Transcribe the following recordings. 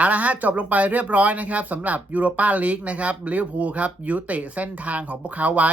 เอาละฮะจบลงไปเรียบร้อยนะครับสำหรับยูโรปาลีกนะครับลิเวอร์พูลครับยุติเส้นทางของพวกเขาไว้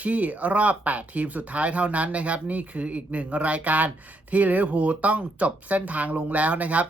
ที่รอบ 8 ทีมสุดท้ายเท่านั้นนะครับ นี่คืออีกหนึ่งรายการที่ลิเวอร์พูลต้องจบเส้นทางลงแล้วนะครับ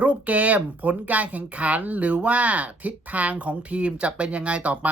รูปเกมผลการแข่งขันหรือว่าทิศทางของทีมจะเป็นยังไงต่อไป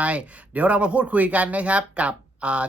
เดี๋ยวเรามาพูดคุยกันนะครับกับ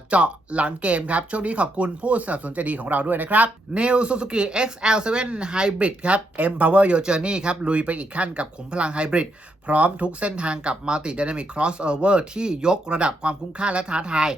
เจาะหลังเกมครับ ช่วงนี้ขอบคุณผู้สนับสนุนใจดีของเราด้วยนะครับ New Suzuki XL7 Hybrid ครับ Empower Your Journey ครับ ลุยไปอีกขั้นกับขุมพลังไฮบริดพร้อมทุกเส้นทางกับ Multi Dynamic Crossover ที่ยกระดับความคุ้มค่าและท้าทาย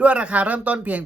ด้วยราคาเริ่มต้นเพียง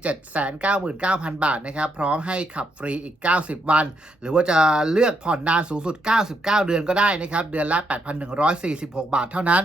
799,000 บาทนะครับ พร้อมให้ขับฟรีอีก 90 วัน หรือว่าจะเลือกผ่อนนานสูงสุด 99 เดือนก็ได้นะครับ เดือนละ 8,146 บาทเท่านั้น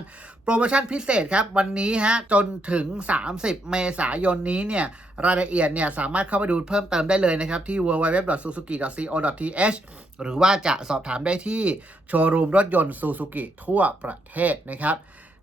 รโมชั่นพิเศษครับ วันนี้ฮะ จนถึง 30 เมษายนนี้เนี่ย รายละเอียดเนี่ย สามารถเข้าไปดูเพิ่มเติมได้เลยนะครับ ที่ www.suzuki.co.th หรือว่าจะสอบถามได้ที่โชว์รูมรถยนต์ซูซูกิทั่วประเทศนะครับ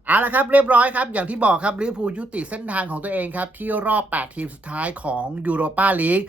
เอาละครับเรียบร้อยครับ อย่างที่บอกครับลิเวอร์พูลยุติเส้นทางของตัวเองครับ ที่รอบ 8 ทีมสุดท้ายของยูโรปาลีก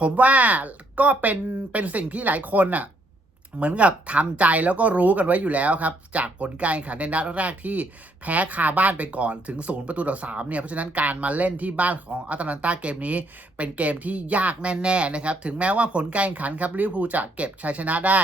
ผมว่าก็เป็นเป็นสิ่งที่หลายคนอะ เหมือนกับทำใจแล้วก็รู้กันไว้อยู่แล้วครับ จากผลการแข่งขันในนัดแรกที่แพ้คาบ้านไปก่อนถึงศูนย์ประตูต่อ3เนี่ยเพราะฉะนั้นการมาเล่นที่บ้านของอัตแลนตาเกมนี้ เป็นเกมที่ยากแน่ๆนะครับ ถึงแม้ว่าผลการแข่งขันครับลิเวอร์พูลจะเก็บชัยชนะได้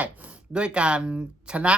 ด้วยการชนะ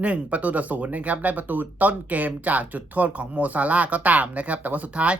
1 ประตูต่อศูนย์นะครับได้ประตูต้นเกมจากจุดโทษของโมซาลาก็ตามนะครับ แต่ว่าสุดท้าย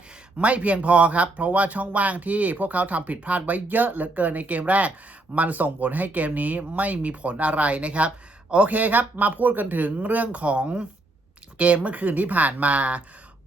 ไม่เพียงพอครับ เพราะว่าช่องว่างที่พวกเขาทำผิดพลาดไว้เยอะเหลือเกินในเกมแรก มันส่งผลให้เกมนี้ไม่มีผลอะไรนะครับ โอเคครับ มาพูดกันถึงเรื่องของเกมเมื่อคืนที่ผ่านมา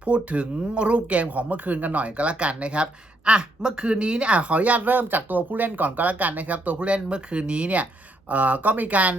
พูดถึงรูปเกมของเมื่อคืนกันหน่อยก็แล้วกันนะครับอะเมื่อคืนนี้เนี่ยอะขออนุญาตเริ่มจากตัวผู้เล่นก่อนก็แล้วกันนะครับ ตัวผู้เล่นเมื่อคืนนี้เนี่ยเอ่อก็มีการ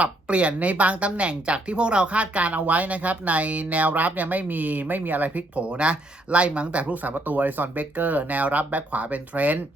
ปรับเปลี่ยนในบางตำแหน่งจากที่พวกเราคาดการเอาไว้นะครับ ในแนวรับเนี่ยไม่มีไม่มีอะไรพลิกโผนะ ไล่มั้งแต่ผู้สาประตูไอซอนเบเกอร์แนวรับแบ็คขวาเป็นเทรนด์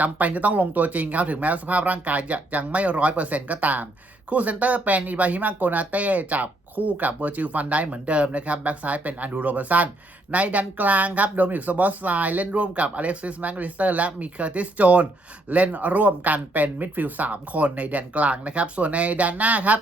จำเป็นจะต้องลงตัวจริงครับถึงแม้ว่าสภาพร่างกายจะยังไม่ร้อยเปอร์เซ็นต์ก็ตาม คู่เซนเตอร์เป็นอิบราฮิมาโกนาเต้จับ คู่กับเวอร์จิลฟันได้เหมือนเดิมนะครับ แบ็กซ้ายเป็นอันดูโรเบอร์สันในดันกลางครับโดมินิกสบอสไลเล่นร่วมกับอเล็กซิสแมกริสเตอร์และมีเคอร์ติสโจนเล่นร่วมกันเป็นมิดฟิลด์3คนในแดนกลางนะครับ ส่วนในแดนหน้าครับ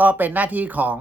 ก็เป็นหน้าที่ของ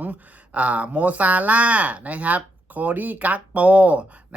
โมซาล่านะครับโคดี้กักโป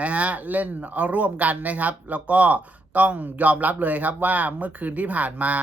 นะฮะเล่นร่วมกันนะครับ แล้วก็ต้องยอมรับเลยครับว่าเมื่อคืนที่ผ่านมา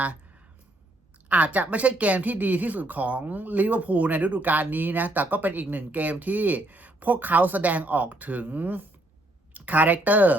อาจจะไม่ใช่เกมที่ดีที่สุดของลิเวอร์พูลในฤดูกาลนี้นะ แต่ก็เป็นอีกหนึ่งเกมที่พวกเขาแสดงออกถึงคาแรคเตอร์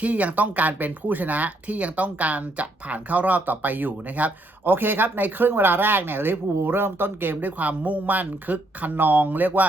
ที่ยังต้องการเป็นผู้ชนะที่ยังต้องการจะผ่านเข้ารอบต่อไปอยู่นะครับ โอเคครับ ในครึ่งเวลาแรกเนี่ยลิเวอร์พูลเริ่มต้นเกมด้วยความมุ่งมั่นคึกขนอง เรียกว่า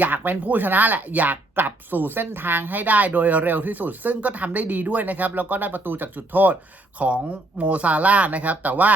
อยากเป็นผู้ชนะแหละ อยากกลับสู่เส้นทางให้ได้โดยเร็วที่สุด ซึ่งก็ทำได้ดีด้วยนะครับ แล้วก็ได้ประตูจากจุดโทษของโมซาล่านะครับ แต่ว่า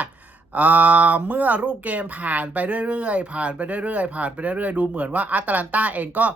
เมื่อรูปเกมผ่านไปเรื่อยๆ ผ่านไปเรื่อยๆ ผ่านไปเรื่อยๆ ดูเหมือนว่าอัตแลนตาเองก็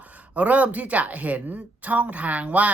เริ่มที่จะเห็นช่องทางว่า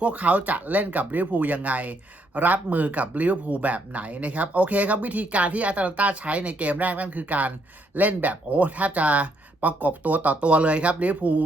พวกเขาจะเล่นกับลิเวอร์พูลยังไง รับมือกับลิเวอร์พูลแบบไหนนะครับ โอเคครับวิธีการที่อัตแลนตาใช้ในเกมแรกนั่นคือการเล่นแบบโอ้แทบจะประกบตัวต่อตัวเลยครับลิเวอร์พูล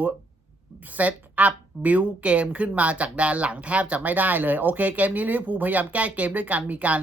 เซตอัพบิวเกมขึ้นมาจากแดนหลังแทบจะไม่ได้เลย โอเคเกมนี้ลิเวอร์พูลพยายามแก้เกมด้วยการมีการ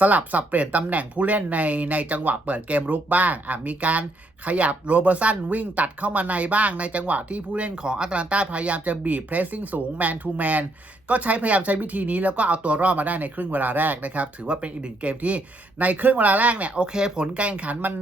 สลับสับเปลี่ยนตำแหน่งผู้เล่นในในจังหวะเปิดเกมรุกบ้างอะมีการขยับโรเบอร์สันวิ่งตัดเข้ามาในบ้างในจังหวะที่ผู้เล่นของอัตแลนตาพยายามจะบีบเพรสซิ่งสูงแมนทูแมนก็ใช้พยายามใช้วิธีนี้แล้วก็เอาตัวรอดมาได้ในครึ่งเวลาแรกนะครับ ถือว่าเป็นอีกหนึ่งเกมที่ในครึ่งเวลาแรกเนี่ยโอเค ผลการแข่งขันมัน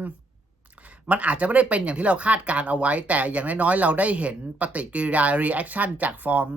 มันอาจจะไม่ได้เป็นอย่างที่เราคาดการเอาไว้ แต่อย่างน้อยๆ เราได้เห็นปฏิกิริยารีแอคชั่นจากฟอร์ม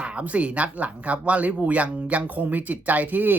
3-4 นัดหลังครับ ว่าลิเวอร์พูลยังยังคงมีจิตใจที่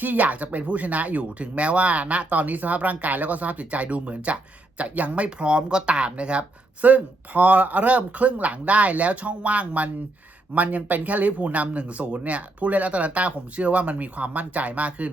ที่อยากจะเป็นผู้ชนะอยู่ถึงแม้ว่า ณตอนนี้สภาพร่างกายแล้วก็สภาพจิตใจดูเหมือนจะจะยังไม่พร้อมก็ตามนะครับ ซึ่งพอเริ่มครึ่งหลังได้แล้วช่องว่างมันมันยังเป็นแค่ลิเวอร์พูลนำหนึ่งศูนย์เนี่ยผู้เล่นอัตแลนตาผมเชื่อว่ามันมีความมั่นใจมากขึ้น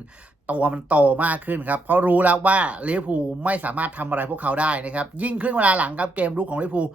ตัวมันโตมากขึ้นครับ เพราะรู้แล้วว่าลิเวอร์พูลไม่สามารถทำอะไรพวกเขาได้นะครับ ยิ่งครึ่งเวลาหลังครับเกมรุกของลิเวอร์พูล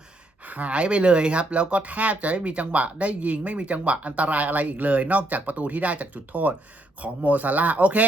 หายไปเลยครับ แล้วก็แทบจะไม่มีจังหวะได้ยิงไม่มีจังหวะอันตรายอะไรอีกเลย นอกจากประตูที่ได้จากจุดโทษของโมซาล่าโอเค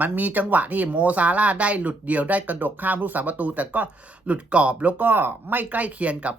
มันมีจังหวะที่โมซาล่าได้หลุดเดียวได้กระดกข้ามลูกสาประตู แต่ก็หลุดกรอบแล้วก็ไม่ใกล้เคียงกับ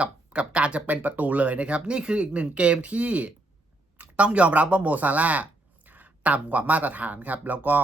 กับกับการจะเป็นประตูเลยนะครับ นี่คืออีกหนึ่งเกมที่ต้องยอมรับว่าโมซาล่า ต่ำกว่ามาตรฐานครับ แล้วก็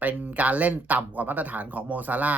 เป็นการเล่นต่ำกว่ามาตรฐานของโมซาร่า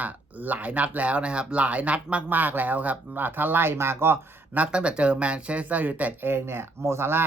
หลายนัดแล้วนะครับ หลายนัดมากๆแล้วครับ ถ้าไล่มาก็นัดตั้งแต่เจอแมนเชสเตอร์ยูไนเต็ดเองเนี่ยโมซาร่า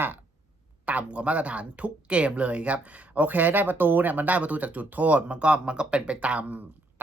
ต่ำกว่ามาตรฐานทุกเกมเลยครับ โอเค ได้ประตูเนี่ยมันได้ประตูจากจุดโทษ มันก็มันก็เป็นไปตาม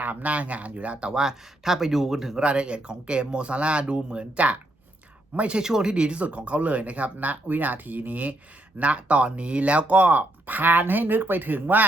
ตามหน้างานอยู่แล้ว แต่ว่าถ้าไปดูกันถึงรายละเอียดของเกมโมซาร่าดูเหมือนจะ ไม่ใช่ช่วงที่ดีที่สุดของเขาเลยนะครับณวินาทีนี้ณตอนนี้แล้วก็พานให้นึกไปถึงว่า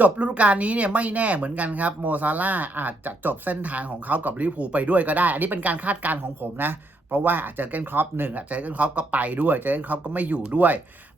จบฤดูกาลนี้เนี่ยไม่แน่เหมือนกันครับโมซาร่าอาจจะจบเส้นทางของเขากับลิเวอร์พูลไปด้วยก็ได้ อันนี้เป็นการคาดการณ์ของผมนะ เพราะว่าอาจจะเกนครอปหนึ่งอะเจอเกนครอปก็ไปด้วยเจอเกนครอปก็ไม่อยู่ด้วย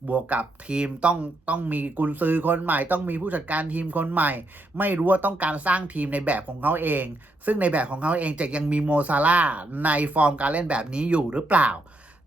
บวกกับทีมต้องต้องมีกุนซือคนใหม่ ต้องมีผู้จัดการทีมคนใหม่ ไม่รู้ว่าต้องการสร้างทีมในแบบของเขาเอง ซึ่งในแบบของเขาเองจะยังมีโมซาร่าในฟอร์มการเล่นแบบนี้อยู่หรือเปล่า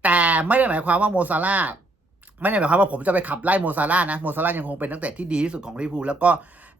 แต่ไม่ได้หมายความว่าโมซาร่าไม่ได้หมายความว่าผมจะไปขับไล่โมซาร่านะโมซาร่ายังคงเป็นนักเตะที่ดีที่สุดของลิเวอร์พูลแล้วก็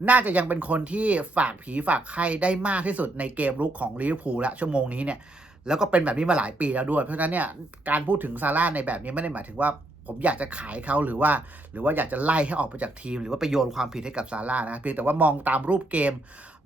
น่าจะยังเป็นคนที่ฝากผีฝากไข้ได้มากที่สุดในเกมรุกของลิเวอร์พูลละชั่วโมงนี้เนี่ย แล้วก็เป็นแบบนี้มาหลายปีแล้วด้วย เพราะฉะนั้นเนี่ยการพูดถึงซาร่าในแบบนี้ไม่ได้หมายถึงว่าผมอยากจะขายเขาหรือว่า หรือว่าอยากจะไล่ให้ออกไปจากทีม หรือว่าไปโยนความผิดให้กับซาร่านะเพียงแต่ว่ามองตามรูปเกม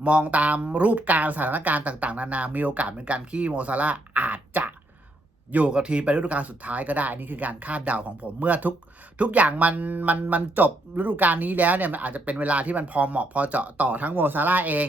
มองตามรูปการสถานการณ์ต่าง ๆ นานามีโอกาสเหมือนกันที่โมซาร่าอาจจะอยู่กับทีมไปฤดูกาลสุดท้ายก็ได้ นี่คือการคาดเดาของผมเมื่อทุกทุกอย่างมันมันมันจบฤดูกาลนี้แล้วเนี่ยมันอาจจะเป็นเวลาที่มันพอเหมาะพอเจาะต่อทั้งโมซาร่าเอง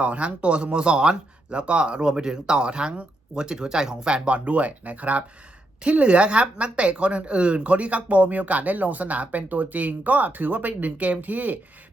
ต่อทั้งตัวสโมสร แล้วก็รวมไปถึงต่อทั้ง หัวจิตหัวใจของแฟนบอลด้วยนะครับที่เหลือครับนักเตะคนอื่นๆ คนที่กักโปมีโอกาสได้ลงสนามเป็นตัวจริง ก็ถือว่าเป็นอีกหนึ่งเกมที่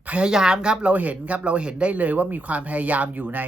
พยายามครับเราเห็นครับเราเห็นได้เลยว่ามีความพยายามอยู่ใน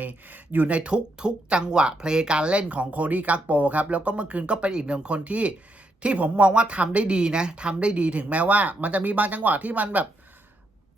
อยู่ในทุกทุกจังหวะเพลงการเล่นของโคดี้กักโปครับแล้วก็เมื่อคืนก็เป็นอีกหนึ่งคนที่ที่ผมมองว่าทำได้ดีนะทำได้ดีถึงแม้ว่า มันจะมีบางจังหวะที่มันแบบ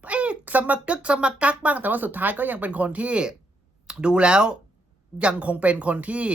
เอ๊ะสมักกึกสมักกักบ้างแต่ว่าสุดท้ายก็ยังเป็นคนที่ดูแล้วยังคงเป็นคนที่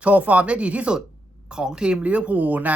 โชว์ฟอร์มได้ดีที่สุดของทีมลิเวอร์พูลใน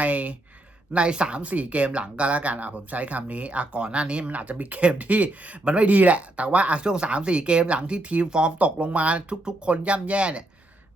ในสามสี่เกมหลังก็แล้วกันอะผมใช้คำนี้อะก่อนหน้านี้มันอาจจะมีเกมที่มันไม่ดีแหละ แต่ว่าอะช่วงสามสี่เกมหลังที่ทีมฟอร์มตกลงมาทุก ๆ คนย่ำแย่เนี่ย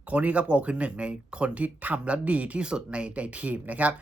โคนี่ก็โปรคือหนึ่งในคนที่ทำแล้วดีที่สุดในในทีมนะครับ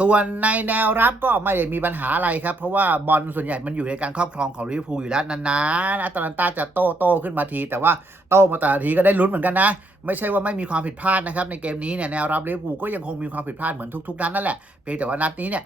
ส่วนในแนวรับก็ไม่ได้มีปัญหาอะไรครับ เพราะว่าบอลส่วนใหญ่มันอยู่ในการครอบครองของลิเวอร์พูลอยู่แล้วนานๆอาตแลนตาจะโต้โต้ขึ้นมาที แต่ว่าโต้มาแต่ละทีก็ได้ลุ้นเหมือนกันนะ ไม่ใช่ว่าไม่มีความผิดพลาดนะครับในเกมนี้เนี่ยแนวรับลิเวอร์พูลก็ยังคงมีความผิดพลาดเหมือนทุกๆนัดนั่นแหละเพียงแต่ว่านัดนี้เนี่ย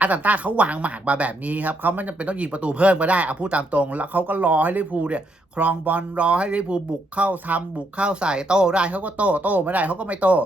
อาตันต้าเขาวางหมากมาแบบนี้ครับเขาไม่จำเป็นต้องยิงประตูเพิ่มก็ได้เอาพูดตามตรง แล้วเขาก็รอให้ลิเวอร์พูลเนี่ยครองบอลรอให้ลิเวอร์พูลบุกเข้าทำบุกเข้าใส่โต้ได้เขาก็โต้โต้ไม่ได้เขาก็ไม่โต้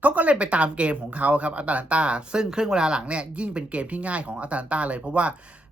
เขาก็เล่นไปตามเกมของเขาครับอาตแลนตาซึ่งครึ่งเวลาหลังเนี่ยยิ่งเป็นเกมที่ง่ายของอาตแลนตาเลย เพราะว่า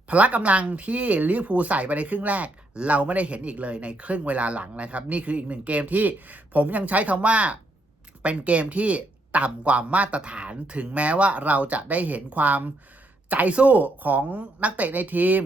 พละกำลังที่ลิเวอร์พูลใส่ไปในครึ่งแรก เราไม่ได้เห็นอีกเลยในครึ่งเวลาหลังนะครับ นี่คืออีกหนึ่งเกมที่ผมยังใช้คำว่าเป็นเกมที่ต่ำกว่ามาตรฐานถึงแม้ว่าเราจะได้เห็นความใจสู้ของนักเตะในทีม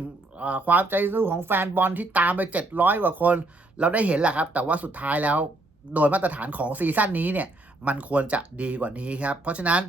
ความใจสู้ของแฟนบอลที่ตามไป 700 กว่าคน เราได้เห็นแหละครับ แต่ว่าสุดท้ายแล้วโดยมาตรฐานของซีซั่นนี้เนี่ย มันควรจะดีกว่านี้ครับ เพราะฉะนั้น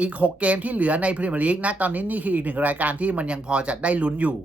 อีก 6 เกมที่เหลือในพรีเมียร์ลีกนะตอนนี้นี่คืออีกหนึ่งรายการที่มันยังพอจะได้ลุ้นอยู่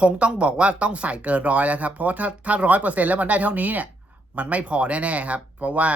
คงต้องบอกว่าต้องใส่เกินร้อยแล้วครับ เพราะถ้าถ้าร้อยเปอร์เซ็นต์แล้วมันได้เท่านี้เนี่ยมันไม่พอแน่ๆครับ เพราะว่า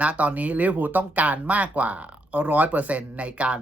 ณตอนนี้ลิเวอร์พูลต้องการมากกว่าร้อยเปอร์เซ็นต์ในการ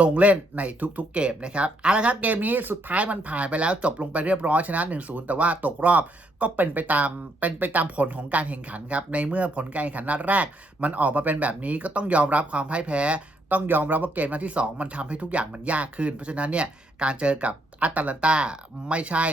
ลงเล่นในทุกๆเกมนะครับเอาละครับเกมนี้สุดท้ายมันผ่านไปแล้วจบลงไปเรียบร้อยชนะ 1-0 แต่ว่าตกรอบ ก็เป็นไปตามเป็นไปตามผลของการแข่งขันครับ ในเมื่อผลการแข่งขันนัดแรก มันออกมาเป็นแบบนี้ก็ต้องยอมรับความพ่ายแพ้ ต้องยอมรับว่าเกมนัดที่ 2 มันทำให้ทุกอย่างมันยากขึ้น เพราะฉะนั้นเนี่ยการเจอกับอัตแลนตาไม่ใช่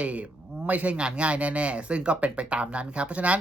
ไม่ใช่งานง่ายแน่ๆ ซึ่งก็เป็นไปตามนั้นครับ เพราะฉะนั้น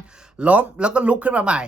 ล้มแล้วก็ลุกขึ้นมาใหม่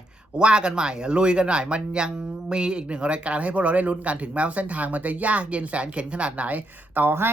ว่ากันใหม่ ลุยกันใหน่มันยังมีอีกหนึ่งรายการให้พวกเราได้ลุ้นกันถึงแม้ว่าเส้นทางมันจะยากเย็นแสนเข็ญขนาดไหน ต่อให้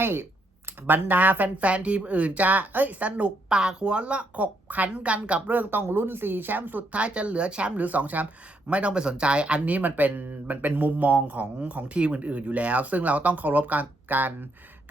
บรรดาแฟนๆทีมอื่นจะ เอ้ย สนุกปากหัวละขกขันกันกับเรื่องต้องลุ้นสี่แชมป์สุดท้ายจะเหลือแชมป์หรือสองแชมป์ไม่ต้องไปสนใจ อันนี้มันเป็นมันเป็นมุมมองของของทีมอื่น ๆอยู่แล้ว ซึ่งเราต้องเคารพการการ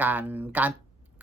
การการ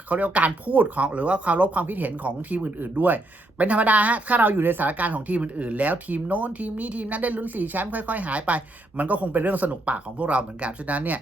เขาเรียกว่าการพูดของหรือว่าเคารพความคิดเห็นของทีมอื่น ๆ ด้วย เป็นธรรมดาฮะถ้าเราอยู่ในสถานการณ์ของทีมอื่นๆ แล้วทีมโน้นทีมนี้ทีมนั้นได้ลุ้นสี่แชมป์ค่อยๆ หายไป มันก็คงเป็นเรื่องสนุกปากของพวกเราเหมือนกันฉะนั้นเนี่ย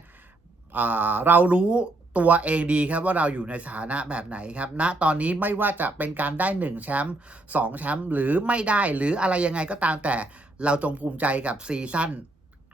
เเรารู้ ตัวเองดีครับว่าเราอยู่ในสถานะแบบไหนครับณตอนนี้ไม่ว่าจะเป็นการได้ 1 แชมป์2แชมป์หรือไม่ได้หรืออะไรยังไงก็ตามแต่เราจงภูมิใจกับซีซั่น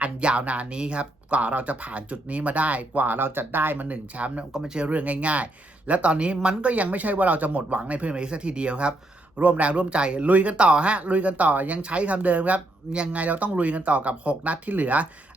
อันยาวนานนี้ครับกว่าเราจะผ่านจุดนี้มาได้ กว่าเราจะได้มาหนึ่งแชมป์เนี่ยก็ไม่ใช่เรื่องง่าย ๆ และตอนนี้มันก็ยังไม่ใช่ว่าเราจะหมดหวังในพรีเมียร์ลีกซะทีเดียวครับ ร่วมแรงร่วมใจลุยกันต่อฮะลุยกันต่อยังใช้คำเดิมครับ ยังไงเราต้องลุยกันต่อกับ 6 นัดที่เหลือ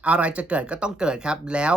อะไรจะเกิดก็ต้องเกิดครับ แล้ว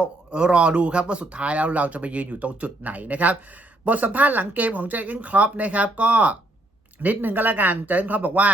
รอดูครับว่าสุดท้ายแล้วเราจะไปยืนอยู่ตรงจุดไหนนะครับบทสัมภาษณ์หลังเกมของเจเกนครอปนะครับก็นิดนึงก็แล้วกันเจอร์เกนครอปบอกว่า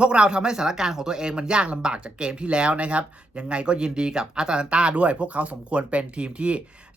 พวกเราทำให้สถานการณ์ของตัวเองมันยากลำบากจากเกมที่แล้วนะครับ ยังไงก็ยินดีกับอาตาลันตาด้วย พวกเขาสมควรเป็นทีมที่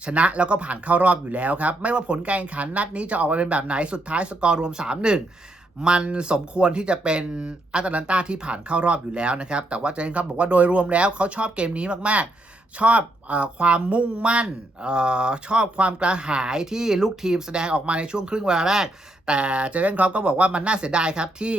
ชนะแล้วก็ผ่านเข้ารอบอยู่แล้วครับ ไม่ว่าผลการแข่งขันนัดนี้จะออกมาเป็นแบบไหนสุดท้ายสกอร์รวม 3-1 มันสมควรที่จะเป็นอาตแลันตาที่ผ่านเข้ารอบอยู่แล้วนะครับ แต่ว่าเจนครับบอกว่าโดยรวมแล้วเขาชอบเกมนี้มากๆ ชอบอความมุ่งมั่นอชอบความกระหายที่ลูกทีมแสดงออกมาในช่วงครึ่งเวลาแรก แต่เจเกนครับก็บอกว่ามันน่าเสียดายครับที่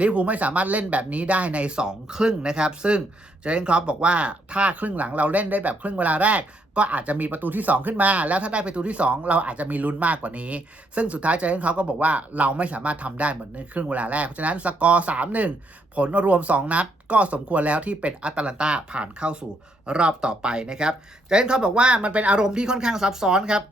ลิเวอร์พูลไม่สามารถเล่นแบบนี้ได้ใน 2 ครึ่งนะครับ ซึ่งเจเกนครอปบอกว่าถ้าครึ่งหลังเราเล่นได้แบบครึ่งเวลาแรก ก็อาจจะมีประตูที่ 2 ขึ้นมา แล้วถ้าได้ประตูที่ 2 เราอาจจะมีลุ้นมากกว่านี้ ซึ่งสุดท้ายเจเกนครอปก็บอกว่าเราไม่สามารถทำได้เหมือนในครึ่งเวลาแรก เพราะฉะนั้นสกอร์3-1 ผลรวม 2 นัด ก็สมควรแล้วที่เป็นอัตแลนตาผ่านเข้าสู่รอบต่อไปนะครับเจเกนครอปบอกว่ามันเป็นอารมณ์ที่ค่อนข้างซับซ้อนครับ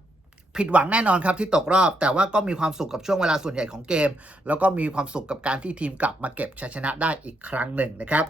ผิดหวังแน่นอนครับที่ตกรอบ แต่ว่าก็มีความสุขกับช่วงเวลาส่วนใหญ่ของเกม แล้วก็มีความสุขกับการที่ทีมกลับมาเก็บชัยชนะได้อีกครั้งหนึ่งนะครับ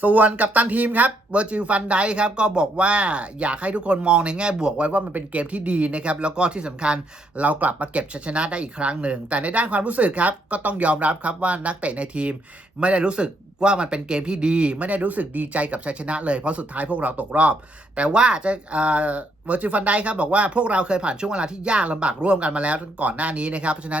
ส่วนกับตันทีมครับเวอร์จิลฟันไดครับก็บอกว่าอยากให้ทุกคนมองในแง่บวกไว้ว่ามันเป็นเกมที่ดีนะครับแล้วก็ที่สำคัญเรากลับมาเก็บชัยชนะได้อีกครั้งหนึ่งแต่ในด้านความรู้สึกครับก็ต้องยอมรับครับว่านักเตะในทีมไม่ได้รู้สึก ว่ามันเป็นเกมที่ดี ไม่ได้รู้สึกดีใจกับชัยชนะเลยเพราะสุดท้ายพวกเราตกรอบ แต่ว่าจะเวอร์จิฟันได้ครับบอกว่าพวกเราเคยผ่านช่วงเวลาที่ยากลำบากร่วมกันมาแล้วก่อนหน้านี้นะครับเพราะฉะนั้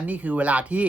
นนี่คือเวลาที่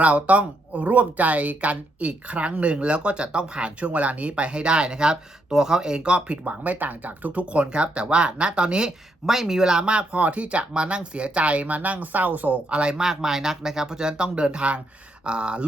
เราต้องร่วมใจกันอีกครั้งหนึ่ง แล้วก็จะต้องผ่านช่วงเวลานี้ไปให้ได้นะครับ ตัวเขาเองก็ผิดหวังไม่ต่างจากทุก ๆ คนครับ แต่ว่าณตอนนี้ไม่มีเวลามากพอที่จะมานั่งเสียใจมานั่งเศร้าโศกอะไรมากมายนักนะครับ เพราะฉะนั้นต้องเดินทาง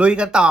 ลุยกันต่อ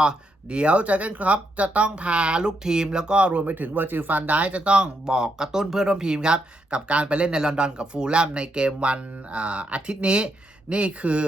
เดี๋ยวเจอกันครับจะต้องพาลูกทีม แล้วก็รวมไปถึงเวอร์จิลฟันได้จะต้องบอกกระตุ้นเพื่อนร่วมทีมครับ กับการไปเล่นในลอนดอนกับฟูลแลมในเกมวันอาทิตย์นี้ นี่คือ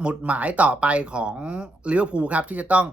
หมุดหมายต่อไปของลิเวอร์พูลครับที่จะต้อง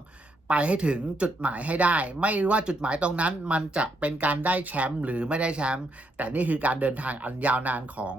ไปให้ถึงจุดหมายให้ได้ ไม่ว่าจุดหมายตรงนั้นมันจะเป็นการได้แชมป์หรือไม่ได้แชมป์แต่นี่คือการเดินทางอันยาวนานของ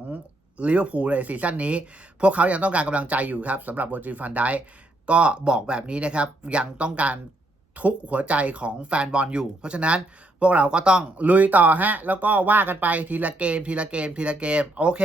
ลิเวอร์พูลในซีซั่นนี้ พวกเขายังต้องการกำลังใจอยู่ครับสำหรับเวอร์จิฟันได้ ก็บอกแบบนี้นะครับยังต้องการทุกหัวใจของแฟนบอลอยู่ เพราะฉะนั้นพวกเราก็ต้องลุยต่อฮะ แล้วก็ว่ากันไปทีละเกม ทีละเกม ทีละเกม โอเค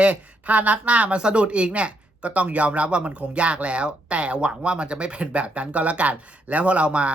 ถ้านัดหน้ามันสะดุดอีกเนี่ย ก็ต้องยอมรับว่ามันคงยากแล้ว แต่หวังว่ามันจะไม่เป็นแบบนั้นก็แล้วกัน แล้วพอเรามา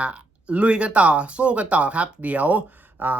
ลุยกันต่อสู้กันต่อครับ เดี๋ยว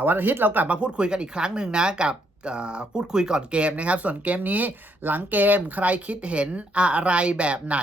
วันอาทิตย์เรากลับมาพูดคุยกันอีกครั้งหนึ่งนะกับ พูดคุยก่อนเกมนะครับ ส่วนเกมนี้หลังเกมใครคิดเห็นอะไรแบบไหน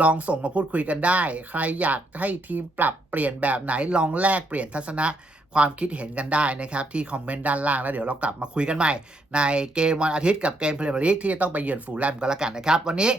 ลองส่งมาพูดคุยกันได้ ใครอยากให้ทีมปรับเปลี่ยนแบบไหนลองแลกเปลี่ยนทัศนะความคิดเห็นกันได้นะครับที่คอมเมนต์ด้านล่างแล้วเดี๋ยวเรากลับมาคุยกันใหม่ ในเกมวันอาทิตย์กับเกมพรีเมียร์ลีกที่จะต้องไปเยือนฟูลแลมก็แล้วกันนะครับ วันนี้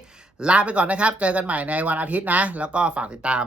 ลาไปก่อนนะครับ เจอกันใหม่ในวันอาทิตย์นะ แล้วก็ฝากติดตาม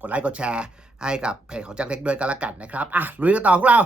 กดไลค์กดแชร์ ให้กับเพจของจ็คเล็กด้วยก็แล้วกันนะครับอะลุยกันต่อพวกเรา